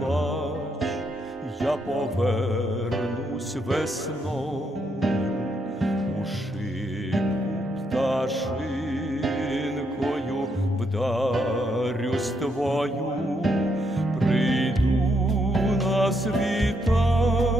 плач, я повернусь весною у шибку пташинкою вдарюсь твою, прийду на світанні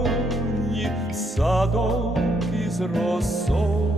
садок із росою,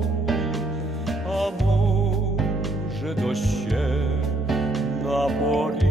а може дощем на поріг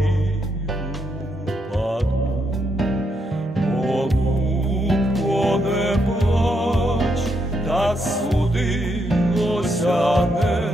Судилося не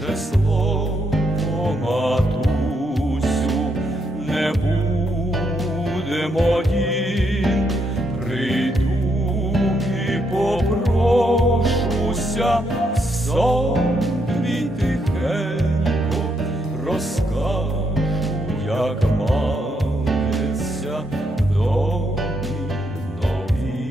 же слово матусю, не будемо дім, прийду і попрошуся. сон.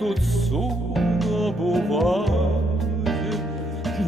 Тут сумно буває,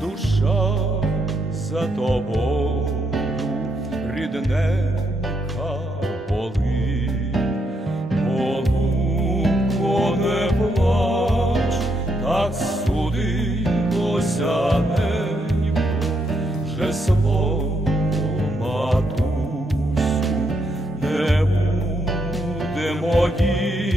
душа за тобою рідненька болить.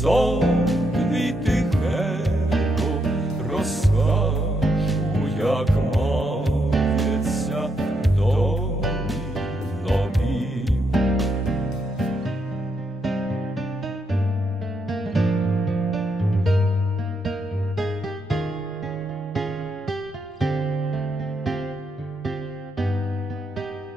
soul.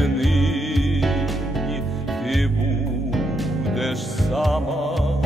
віднині ти будеш сама,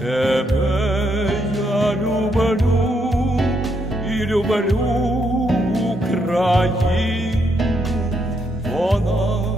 тебе я люблю і люблю Україну, вона,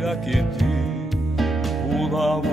як і ти, була в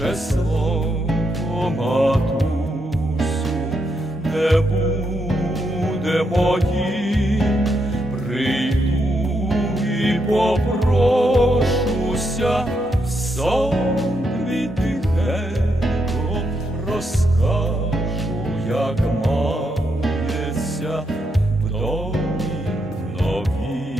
że słowo ma.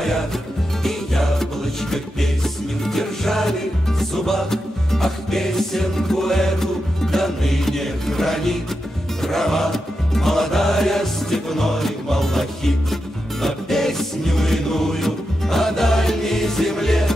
Твоя И яблочко песню держали в зубах. Ах, песенку эту до ныне хранит Трава молодая степной малахит. Но песню иную о дальней земле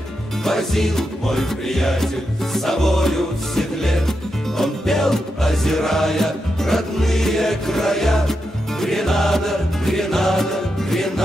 Возил мой приятель с собою в седле. Он пел, озирая родные края. Гренада, Гренада, Гренада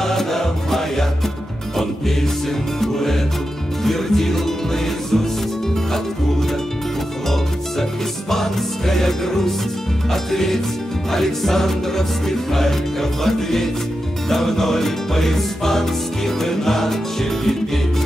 твердил наизусть Откуда у хлопца испанская грусть Ответь, Александровский Харьков, ответь Давно ли по-испански вы начали петь?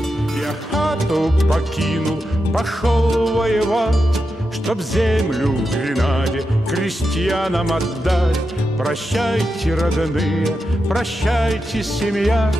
Я хату покинул, пошел воевать, Чтоб землю в Гренаде крестьянам отдать. Прощайте, родные, прощайте, семья,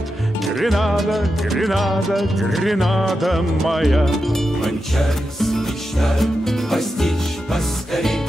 Гренада, Гренада, Гренада моя. Кончались мечтаю постичь поскорей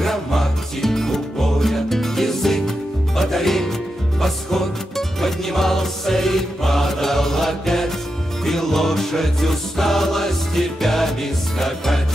Грамматику боя, язык батарей Восход поднимался и падал опять. И лошадь устала степями скакать.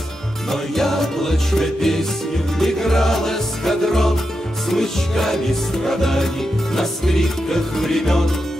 Но яблочко песню играл эскадрон. Смычками страданий на скрипках времен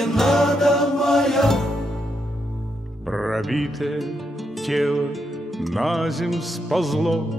Гренада моя. Пробитое тело на земь сползло,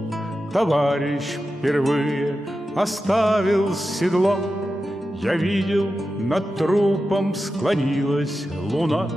Товарищ впервые оставил седло. Я видел, над трупом склонилась луна,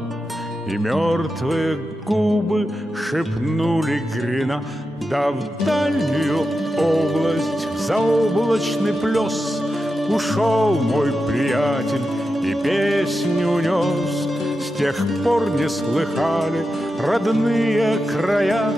И мертвые губы шепнули грена, Да в дальнюю область, в заоблачный плес Ушел мой приятель и песню унес. С тех пор не слыхали родные края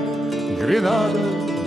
Гренада,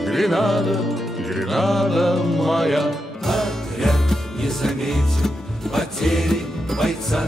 Гренада, Гренада моя. Отряд не заметил потери бойца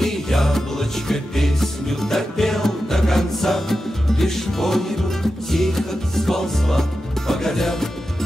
И яблочко песню допел до конца Лишь по небу тихо сползла, погодя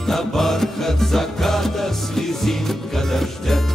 На бархат заката слезинка дождя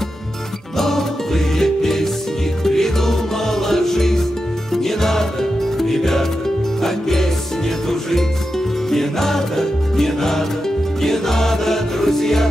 не надо, друзья.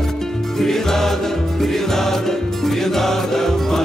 Гренада, Гренада, Гренада моя